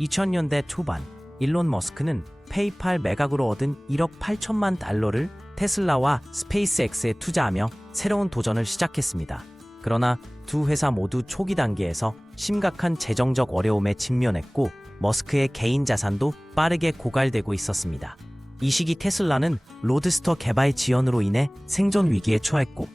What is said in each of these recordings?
2000년대 초반 일론 머스크는 페이팔 매각으로 얻은 1억 8천만 달러를 테슬라와 스페이스X에 투자하며 새로운 도전을 시작했습니다. 그러나 두 회사 모두 초기 단계에서 심각한 재정적 어려움에 직면했고 머스크의 개인 자산도 빠르게 고갈되고 있었습니다. 이 시기 테슬라는 로드스터 개발 지연으로 인해 생존 위기에 처했고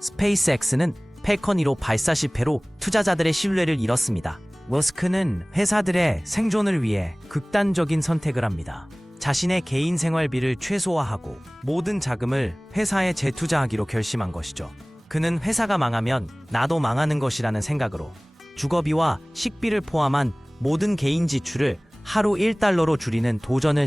스페이스X는 펠컨 1호 발사 실패로 투자자들의 신뢰를 잃었습니다. 머스크는 회사들의 생존을 위해 극단적인 선택을 합니다. 자신의 개인 생활비를 최소화하고 모든 자금을 회사에 재투자하기로 결심한 것이죠. 그는 회사가 망하면 나도 망하는 것이라는 생각으로 주거비와 식비를 포함한 모든 개인 지출을 하루 1달러로 줄이는 도전을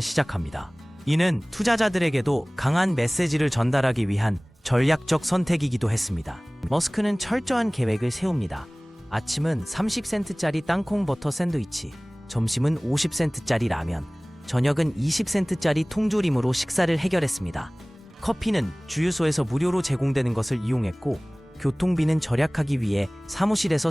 시작합니다. 이는 투자자들에게도 강한 메시지를 전달하기 위한 전략적 선택이기도 했습니다. 머스크는 철저한 계획을 세웁니다. 아침은 30센트짜리 땅콩 버터 샌드위치, 점심은 50센트짜리 라면, 저녁은 20센트짜리 통조림으로 식사를 해결했습니다. 커피는 주유소에서 무료로 제공되는 것을 이용했고 교통비는 절약하기 위해 사무실에서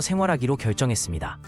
생활하기로 결정했습니다.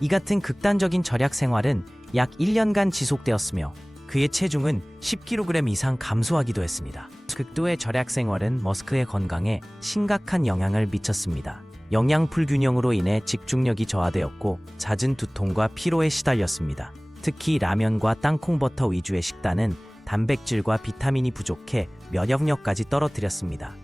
이 같은 극단적인 절약 생활은 약 1년간 지속되었으며 그의 체중은 10kg 이상 감소하기도 했습니다. 극도의 절약 생활은 머스크의 건강에 심각한 영향을 미쳤습니다. 영양 불균형으로 인해 집중력이 저하되었고 잦은 두통과 피로에 시달렸습니다. 특히 라면과 땅콩버터 위주의 식단은 단백질과 비타민이 부족해 면역력까지 떨어뜨렸습니다.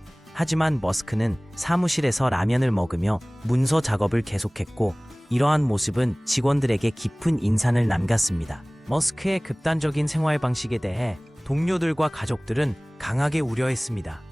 하지만 머스크는 사무실에서 라면을 먹으며 문서 작업을 계속했고 이러한 모습은 직원들에게 깊은 인상을 남겼습니다. 머스크의 극단적인 생활 방식에 대해 동료들과 가족들은 강하게 우려했습니다.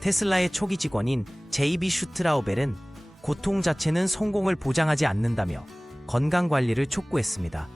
테슬라의 초기 직원인 제이비 슈트라우벨은 고통 자체는 성공을 보장하지 않는다며 건강 관리를 촉구했습니다.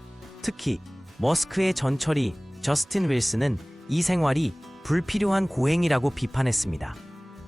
특히 머스크의 전처리 저스틴 윌슨은 이 생활이 불필요한 고행이라고 비판했습니다.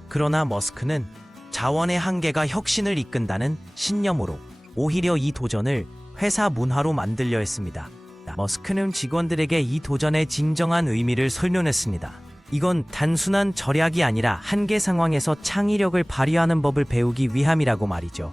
그러나 머스크는 자원의 한계가 혁신을 이끈다는 신념으로 오히려 이 도전을 회사 문화로 만들려 했습니다. 머스크는 직원들에게 이 도전의 진정한 의미를 설명했습니다. 이건 단순한 절약이 아니라 한계 상황에서 창의력을 발휘하는 법을 배우기 위함이라고 말이죠.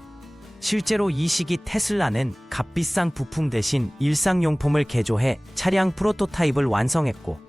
실제로 이 시기 테슬라는 값비싼 부품 대신 일상용품을 개조해 차량 프로토타입을 완성했고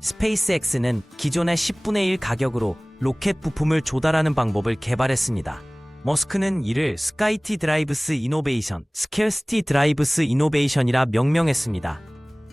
스페이스X는 기존의 10분의 1 가격으로 로켓 부품을 조달하는 방법을 개발했습니다. 머스크는 이를 스카이티 드라이브스 이노베이션, 스케어스티 드라이브스 이노베이션이라 명명했습니다.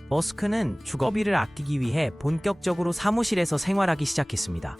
머스크는 주거비를 아끼기 위해 본격적으로 사무실에서 생활하기 시작했습니다.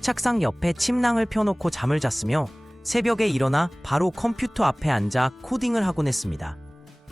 책상 옆에 침낭을 펴놓고 잠을 잤으며 새벽에 일어나 바로 컴퓨터 앞에 앉아 코딩을 하곤 했습니다.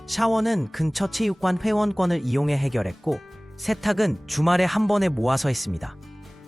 샤워는 근처 체육관 회원권을 이용해 해결했고 세탁은 주말에 한 번에 모아서 했습니다.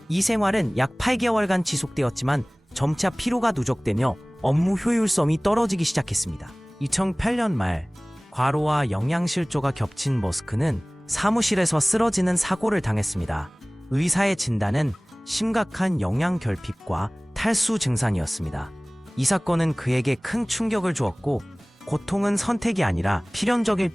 이 생활은 약 8개월간 지속되었지만 점차 피로가 누적되며 업무 효율성이 떨어지기 시작했습니다. 2008년 말 과로와 영양실조가 겹친 머스크는 사무실에서 쓰러지는 사고를 당했습니다. 의사의 진단은 심각한 영양 결핍과 탈수 증상이었습니다. 이 사건은 그에게 큰 충격을 주었고 고통은 선택이 아니라 필연적일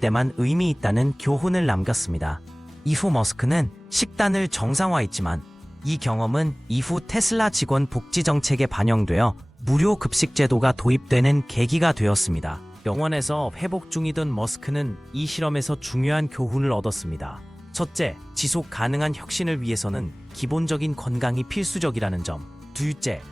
때만 의미 있다는 교훈을 남겼습니다. 이후 머스크는 식단을 정상화했지만 이 경험은 이후 테슬라 직원 복지 정책에 반영되어 무료 급식 제도가 도입되는 계기가 되었습니다. 병원에서 회복 중이던 머스크는 이 실험에서 중요한 교훈을 얻었습니다. 첫째, 지속 가능한 혁신을 위해서는 기본적인 건강이 필수적이라는 점. 둘째,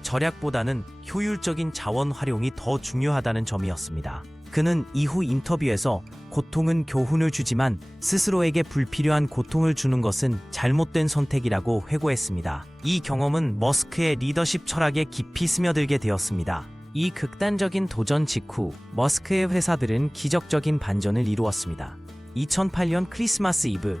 절약보다는 효율적인 자원 활용이 더 중요하다는 점이었습니다. 그는 이후 인터뷰에서 고통은 교훈을 주지만 스스로에게 불필요한 고통을 주는 것은 잘못된 선택이라고 회고했습니다. 이 경험은 머스크의 리더십 철학에 깊이 스며들게 되었습니다. 이 극단적인 도전 직후 머스크의 회사들은 기적적인 반전을 이루었습니다. 2008년 크리스마스 이브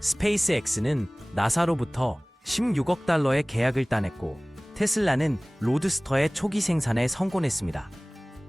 스페이스X는 나사로부터 16억 달러의 계약을 따냈고 테슬라는 로드스터의 초기 생산에 성공했습니다.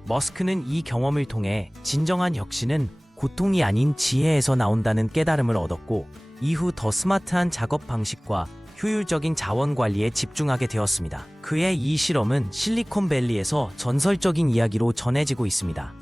머스크는 이 경험을 통해 진정한 혁신은 고통이 아닌 지혜에서 나온다는 깨달음을 얻었고 이후 더 스마트한 작업 방식과 효율적인 자원 관리에 집중하게 되었습니다. 그의 이 실험은 실리콘밸리에서 전설적인 이야기로 전해지고 있습니다.